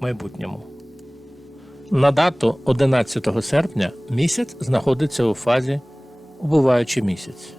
майбутньому. На дату 11 серпня місяць знаходиться у фазі убиваючий місяць.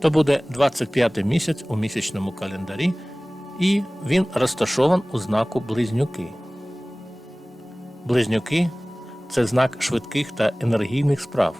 То буде 25 місяць у місячному календарі, і він розташован у знаку Близнюки. Близнюки це знак швидких та енергійних справ.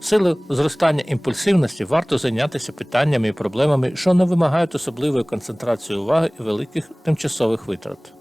В зростання імпульсивності варто зайнятися питаннями і проблемами, що не вимагають особливої концентрації уваги і великих тимчасових витрат.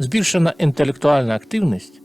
Збільшена інтелектуальна активність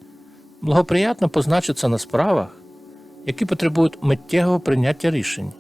благоприятно позначиться на справах, які потребують миттєвого прийняття рішень,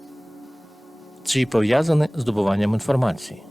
чи пов'язані з здобуванням інформації.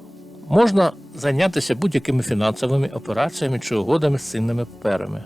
Можна зайнятися будь-якими фінансовими операціями чи угодами з цінними паперами.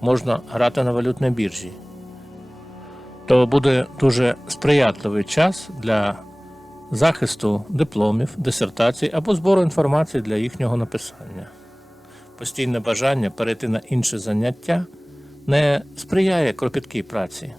Можна грати на валютній біржі. То буде дуже сприятливий час для захисту дипломів, дисертацій або збору інформації для їхнього написання постійне бажання перейти на інше заняття не сприяє кропіткій праці,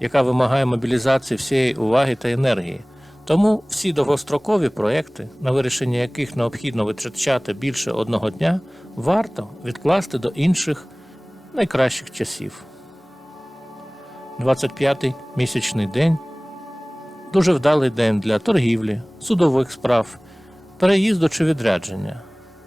яка вимагає мобілізації всієї уваги та енергії. Тому всі довгострокові проекти, на вирішення яких необхідно витрачати більше одного дня, варто відкласти до інших найкращих часів. 25-й місячний день дуже вдалий день для торгівлі, судових справ, переїзду чи відрядження.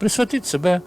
Присвятіть себе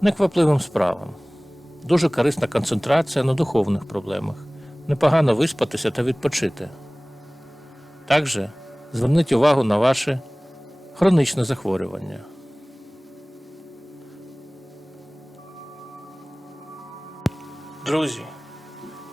неквапливим справам. Дуже корисна концентрація на духовних проблемах. Непогано виспатися та відпочити. Також зверніть увагу на ваше хронічне захворювання. Друзі,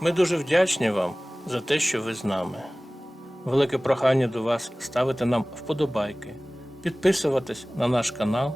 ми дуже вдячні вам за те, що ви з нами. Велике прохання до вас ставити нам вподобайки, підписуватись на наш канал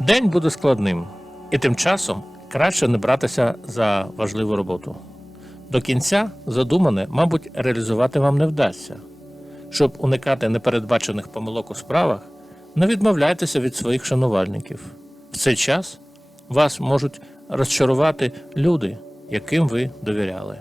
День буде складним, і тим часом краще не братися за важливу роботу. До кінця задумане, мабуть, реалізувати вам не вдасться. Щоб уникати непередбачених помилок у справах, не відмовляйтеся від своїх шанувальників. В цей час вас можуть розчарувати люди, яким ви довіряли.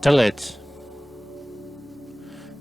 Телець.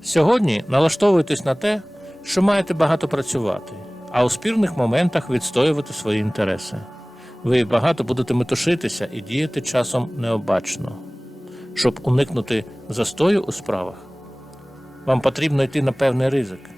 Сьогодні налаштовуйтесь на те, що маєте багато працювати, а у спірних моментах відстоювати свої інтереси. Ви багато будете метушитися і діяти часом необачно. Щоб уникнути застою у справах, вам потрібно йти на певний ризик.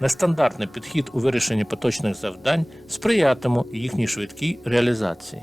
Нестандартний підхід у вирішенні поточних завдань сприятиме їхній швидкій реалізації.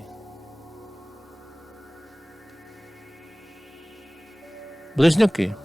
Близнюки.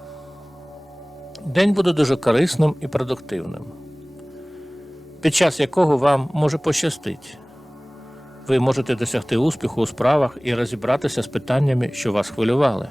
День буде дуже корисним і продуктивним, під час якого вам може пощастить. Ви можете досягти успіху у справах і розібратися з питаннями, що вас хвилювали.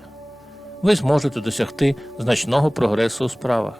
Ви зможете досягти значного прогресу у справах.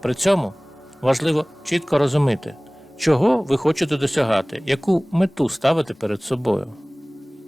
При цьому важливо чітко розуміти, чого ви хочете досягати, яку мету ставити перед собою.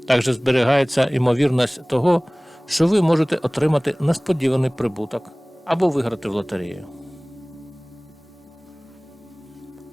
Також зберігається ймовірність того, що ви можете отримати несподіваний прибуток або виграти в лотерею.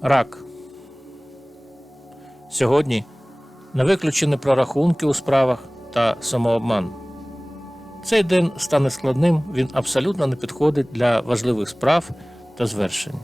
Рак. Сьогодні не виключені прорахунки у справах та самообман. Цей день стане складним, він абсолютно не підходить для важливих справ та звершень.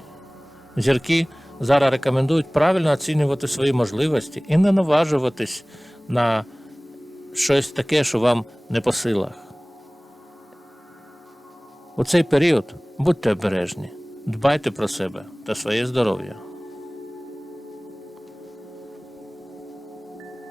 Зірки зараз рекомендують правильно оцінювати свої можливості і не наважуватись на щось таке, що вам не по силах. У цей період будьте обережні, дбайте про себе та своє здоров'я.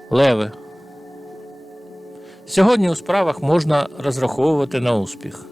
Леви. Сьогодні у справах можна розраховувати на успіх.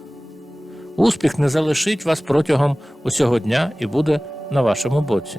Успіх не залишить вас протягом усього дня і буде на вашому боці.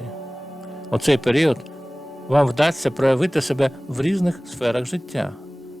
У цей період вам вдасться проявити себе в різних сферах життя.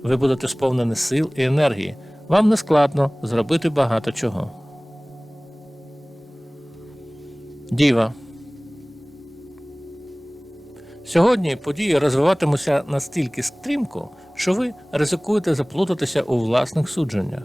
Ви будете сповнені сил і енергії. Вам не складно зробити багато чого. Діва. Сьогодні події розвиватимуться настільки стрімко, що ви ризикуєте заплутатися у власних судженнях.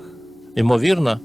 Ймовірно,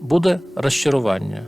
буде розчарування,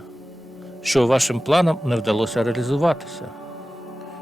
що вашим планам не вдалося реалізуватися.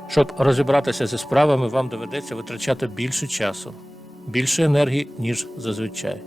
Щоб розібратися зі справами, вам доведеться витрачати більше часу, більше енергії, ніж зазвичай.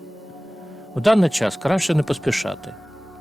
В даний час краще не поспішати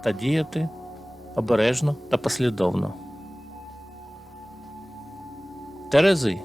та діяти обережно та послідовно. Терези.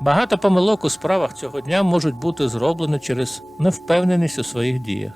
Багато помилок у справах цього дня можуть бути зроблені через невпевненість у своїх діях.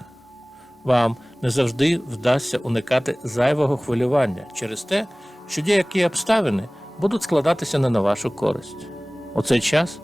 Вам не завжди вдасться уникати зайвого хвилювання через те, що деякі обставини будуть складатися не на вашу користь. У цей час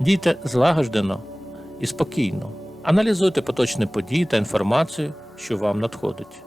дійте злагоджено і спокійно, аналізуйте поточні події та інформацію, що вам надходить.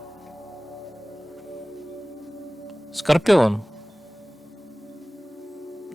Скорпіон.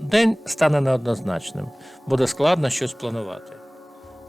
День стане неоднозначним, буде складно щось планувати.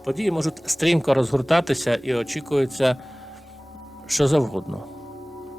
Події можуть стрімко розгортатися і очікується що завгодно.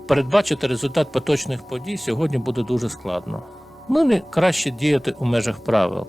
Передбачити результат поточних подій сьогодні буде дуже складно. Ну, не краще діяти у межах правил.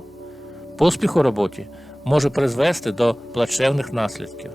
Поспіх у роботі може призвести до плачевних наслідків.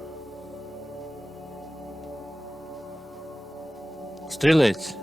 Стрілець.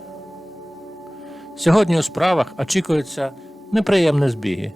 Сьогодні у справах очікуються неприємні збіги.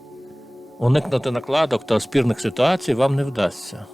Уникнути накладок та спірних ситуацій вам не вдасться.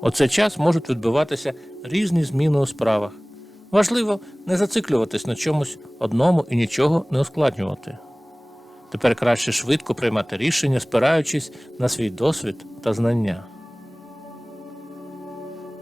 У цей час можуть відбуватися різні зміни у справах. Важливо не зациклюватись на чомусь одному і нічого не ускладнювати. Тепер краще швидко приймати рішення, спираючись на свій досвід та знання.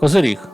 Козиріг.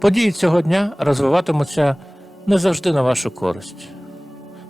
Події цього дня розвиватимуться не завжди на вашу користь.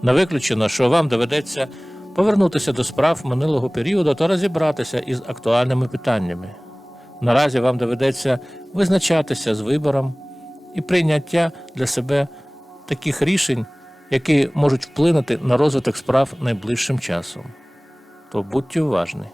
Не виключено, що вам доведеться повернутися до справ минулого періоду та розібратися із актуальними питаннями. Наразі вам доведеться визначатися з вибором і прийняття для себе таких рішень, які можуть вплинути на розвиток справ найближчим часом. То будьте уважні.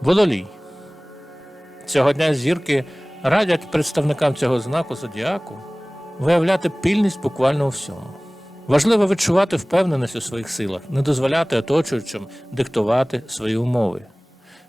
Водолій. Цього дня зірки радять представникам цього знаку зодіаку виявляти пильність буквально у всьому. Важливо відчувати впевненість у своїх силах, не дозволяти оточуючим диктувати свої умови.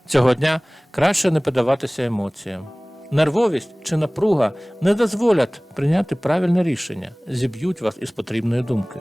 Цього дня краще не піддаватися емоціям. Нервовість чи напруга не дозволять прийняти правильне рішення, зіб'ють вас із потрібної думки.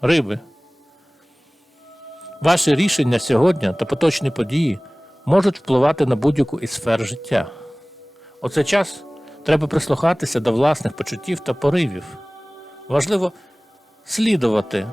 Риби. Ваші рішення сьогодні та поточні події можуть впливати на будь-яку із сфер життя. У цей час треба прислухатися до власних почуттів та поривів. Важливо слідувати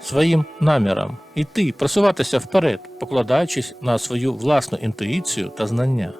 своїм намірам, йти, просуватися вперед, покладаючись на свою власну інтуїцію та знання.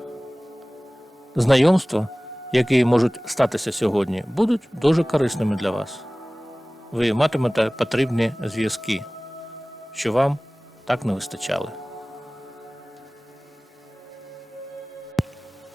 Знайомства, які можуть статися сьогодні, будуть дуже корисними для вас. Ви матимете потрібні зв'язки, що вам так не вистачали.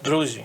Друзі,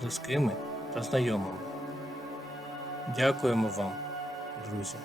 близькими та знайомими. Дякуємо вам, друзі.